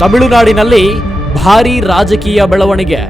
ತಮಿಳುನಾಡಿನಲ್ಲಿ ಭಾರೀ ರಾಜಕೀಯ ಬೆಳವಣಿಗೆ.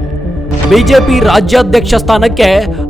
ಬಿಜೆಪಿ ರಾಜ್ಯಾಧ್ಯಕ್ಷ ಸ್ಥಾನಕ್ಕೆ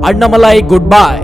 Annamalai good bye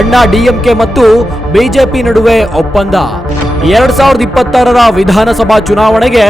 Anna DMK ಮತ್ತು ಬಿಜೆಪಿ ನಡುವೆ ಒಪ್ಪಂದ. ಎರಡ್ ಸಾವಿರದ ಇಪ್ಪತ್ತಾರರ ವಿಧಾನಸಭಾ ಚುನಾವಣೆಗೆ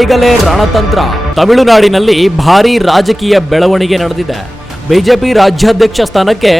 ಈಗಲೇ ರಣತಂತ್ರ. ತಮಿಳುನಾಡಿನಲ್ಲಿ ಭಾರೀ ರಾಜಕೀಯ ಬೆಳವಣಿಗೆ ನಡೆದಿದೆ. ಬಿಜೆಪಿ ರಾಜ್ಯಾಧ್ಯಕ್ಷ ಸ್ಥಾನಕ್ಕೆ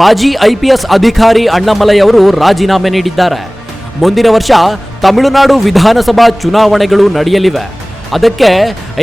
ಮಾಜಿ ಐಪಿಎಸ್ ಅಧಿಕಾರಿ ಅಣ್ಣಮಲೈ ಅವರು ರಾಜೀನಾಮೆ ನೀಡಿದ್ದಾರೆ. ಮುಂದಿನ ವರ್ಷ ತಮಿಳುನಾಡು ವಿಧಾನಸಭಾ ಚುನಾವಣೆಗಳು ನಡೆಯಲಿವೆ. ಅದಕ್ಕೆ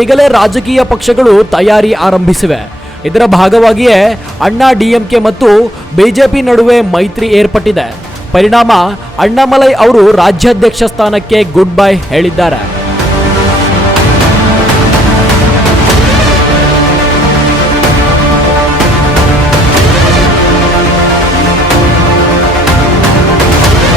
ಈಗಲೇ ರಾಜಕೀಯ ಪಕ್ಷಗಳು ತಯಾರಿ ಆರಂಭಿಸಿವೆ. ಇದರ ಭಾಗವಾಗಿಯೇ ಅಣ್ಣಾ ಡಿಎಂಕೆ ಮತ್ತು ಬಿಜೆಪಿ ನಡುವೆ ಮೈತ್ರಿ ಏರ್ಪಟ್ಟಿದೆ. ಪರಿಣಾಮ ಅಣ್ಣಾಮಲೈ ಅವರು ರಾಜ್ಯಾಧ್ಯಕ್ಷ ಸ್ಥಾನಕ್ಕೆ ಗುಡ್ ಬೈ ಹೇಳಿದ್ದಾರೆ.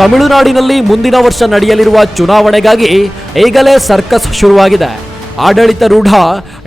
ತಮಿಳುನಾಡಿನಲ್ಲಿ ಮುಂದಿನ ವರ್ಷ ನಡೆಯಲಿರುವ ಚುನಾವಣೆಗಾಗಿ ಈಗಲೇ ಸರ್ಕಸ್ ಶುರುವಾಗಿದೆ. ಆಡಳಿತಾರೂಢ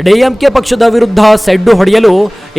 ಡಿಎಂಕೆ ಪಕ್ಷದ ವಿರುದ್ಧ ಸೆಡ್ಡು ಹೊಡೆಯಲು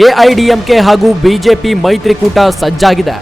ಎಐಡಿಎಂಕೆ ಹಾಗೂ ಬಿಜೆಪಿ ಮೈತ್ರಿಕೂಟ ಸಜ್ಜಾಗಿದೆ.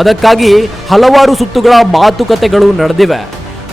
ಅದಕ್ಕಾಗಿ ಹಲವಾರು ಸುತ್ತುಗಳ ಮಾತುಕತೆಗಳು ನಡೆದಿವೆ.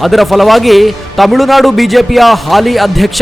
ಅದರ ಫಲವಾಗಿ ತಮಿಳುನಾಡು ಬಿಜೆಪಿಯ ಹಾಲಿ ಅಧ್ಯಕ್ಷ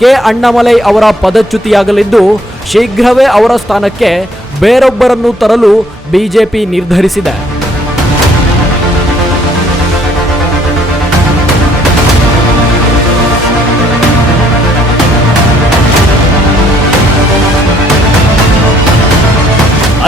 ಕೆ ಅಣ್ಣಾಮಲೈ ಅವರ ಪದಚ್ಯುತಿಯಾಗಲಿದ್ದು, ಶೀಘ್ರವೇ ಅವರ ಸ್ಥಾನಕ್ಕೆ ಬೇರೊಬ್ಬರನ್ನು ತರಲು ಬಿಜೆಪಿ ನಿರ್ಧರಿಸಿದೆ.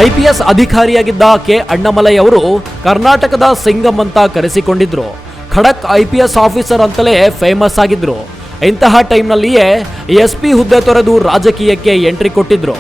ಐಪಿಎಸ್ ಅಧಿಕಾರಿಯಾಗಿದ್ದ ಕೆ ಅಣ್ಣಮಲೈ ಅವರು ಕರ್ನಾಟಕದ ಸಿಂಗಂ ಅಂತ ಕರೆಸಿಕೊಂಡಿದ್ರು. ಖಡಕ್ ಐಪಿಎಸ್ ಆಫೀಸರ್ ಅಂತಲೇ ಫೇಮಸ್ ಆಗಿದ್ರು. ಇಂತಹ ಟೈಮ್ನಲ್ಲಿಯೇ ಎಸ್ ಪಿ ಹುದ್ದೆ ತೊರೆದು ರಾಜಕೀಯಕ್ಕೆ ಎಂಟ್ರಿ ಕೊಟ್ಟಿದ್ರು.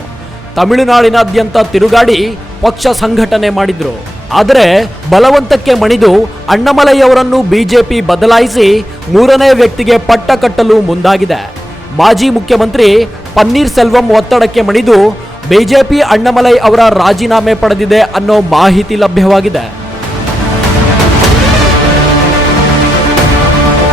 ತಮಿಳುನಾಡಿನಾದ್ಯಂತ ತಿರುಗಾಡಿ ಪಕ್ಷ ಸಂಘಟನೆ ಮಾಡಿದ್ರು. ಆದರೆ ಬಲವಂತಕ್ಕೆ ಮಣಿದು ಅಣ್ಣಮಲೈ ಅವರನ್ನು ಬಿಜೆಪಿ ಬದಲಾಯಿಸಿ ಮೂರನೇ ವ್ಯಕ್ತಿಗೆ ಪಟ್ಟ ಕಟ್ಟಲು ಮುಂದಾಗಿದೆ. ಮಾಜಿ ಮುಖ್ಯಮಂತ್ರಿ ಪನ್ನೀರ್ ಸೆಲ್ವಂ ಒತ್ತಡಕ್ಕೆ ಮಣಿದು ಬಿಜೆಪಿ ಅಣ್ಣಮಲೈ ಅವರ ರಾಜೀನಾಮೆ ಪಡೆದಿದೆ ಅನ್ನೋ ಮಾಹಿತಿ ಲಭ್ಯವಾಗಿದೆ.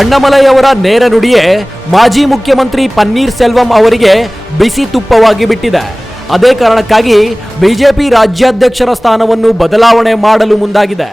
ಅಣ್ಣಮಲೈ ಅವರ ನೇರ ನುಡಿಯೇ ಮಾಜಿ ಮುಖ್ಯಮಂತ್ರಿ ಪನ್ನೀರ್ ಸೆಲ್ವಂ ಅವರಿಗೆ ಬಿಸಿ ತುಪ್ಪವಾಗಿ ಬಿಟ್ಟಿದೆ. ಅದೇ ಕಾರಣಕ್ಕಾಗಿ ಬಿಜೆಪಿ ರಾಜ್ಯಾಧ್ಯಕ್ಷರ ಸ್ಥಾನವನ್ನು ಬದಲಾವಣೆ ಮಾಡಲು ಮುಂದಾಗಿದೆ.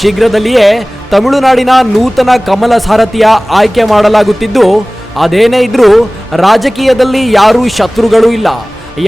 ಶೀಘ್ರದಲ್ಲಿಯೇ ತಮಿಳುನಾಡಿನ ನೂತನ ಕಮಲ ಸಾರಥಿಯ ಆಯ್ಕೆ ಮಾಡಲಾಗುತ್ತಿದ್ದು, ಅದೇನೇ ಇದ್ರೂ ರಾಜಕೀಯದಲ್ಲಿ ಯಾರೂ ಶತ್ರುಗಳು ಇಲ್ಲ.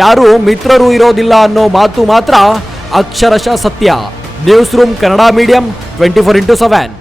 ಯಾರೂ ಮಿತ್ರರು ಇರೋದಿಲ್ಲ ಅನ್ನೋ ಮಾತು ಮಾತ್ರ ಅಕ್ಷರಶಃ ಸತ್ಯ. News room Kannada medium twenty four into seven